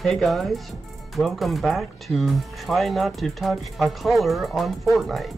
Hey guys, welcome back to Try Not to Touch a Color on Fortnite.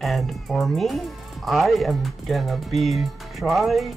And for me, I am gonna be try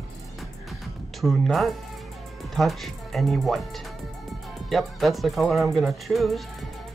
to not touch any white. Yep, that's the color I'm gonna choose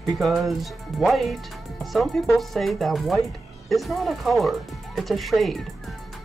because white, some people say that white is not a color, it's a shade.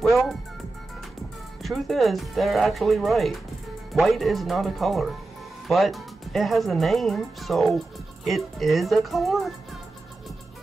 Well, truth is, they're actually right. White is not a color, but it has a name, so it is a color?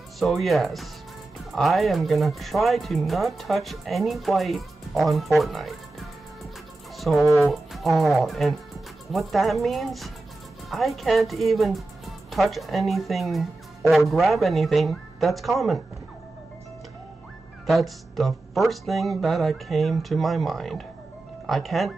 So yes, I am gonna try to not touch any white on Fortnite. So, oh, and what that means, I can't even touch anything or grab anything that's common. That's the first thing that I came to my mind. I can't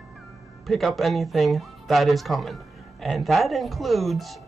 pick up anything that is common and that includes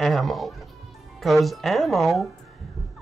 ammo. Because ammo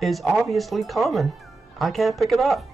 is obviously common. I can't pick it up.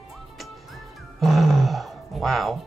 wow.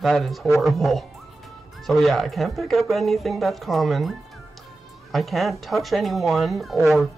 That is horrible. So yeah, I can't pick up anything that's common. I can't touch anyone or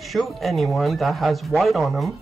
shoot anyone that has white on them.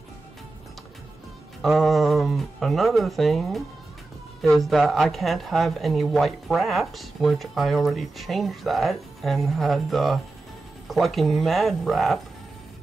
Um, another thing is that I can't have any white wraps, which I already changed that and had the Clucking Mad wrap,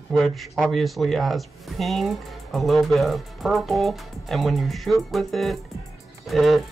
which obviously has pink, a little bit of purple, and when you shoot with it, it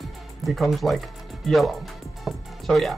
becomes like yellow. So yeah.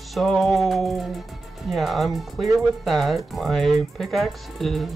So yeah, I'm clear with that. My pickaxe is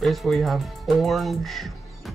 basically have orange,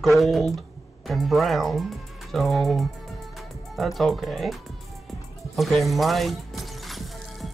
gold, and brown so that's okay. Okay, my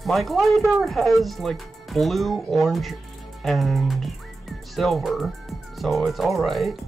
my glider has like blue, orange, and silver, so it's alright.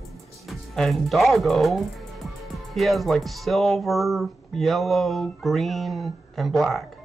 And Doggo, he has like silver, yellow, green, and black.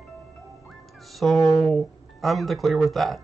So I'm the clear with that.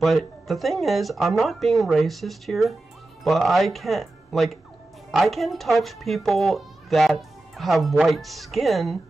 But the thing is, I'm not being racist here, but I can't, like, I can touch people that have white skin,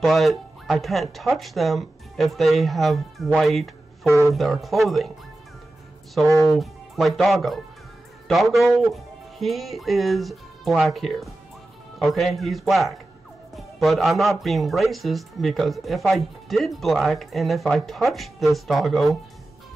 but I can't touch them if they have white for their clothing. So, like Doggo. Doggo, he is black here. Okay, he's black. But I'm not being racist because if I did black and if I touched this doggo,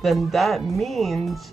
then that means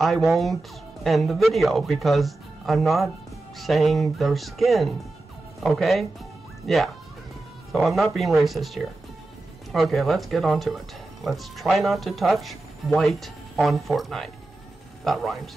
I won't end the video because I'm not saying their skin. Okay? Yeah. So I'm not being racist here. Okay, let's get on to it. Let's try not to touch white on Fortnite. That rhymes.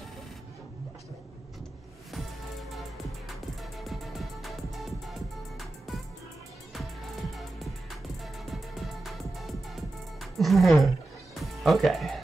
okay,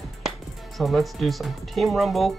so let's do some Team Rumble.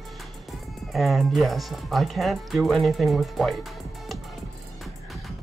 And yes, I can't do anything with white.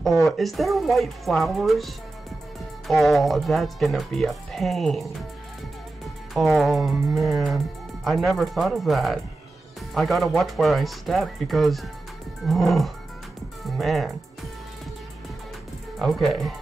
Oh, is there white flowers? Oh, that's gonna be a pain. Oh man, I never thought of that. I gotta watch where I step because, oh, man. Okay,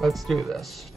let's do this.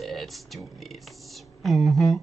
Let's do this. Mm-hmm.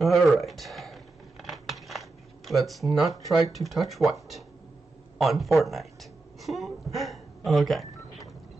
Alright. Let's not try to touch white on Fortnite. okay.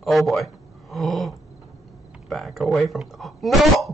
Oh boy. Back away from... No!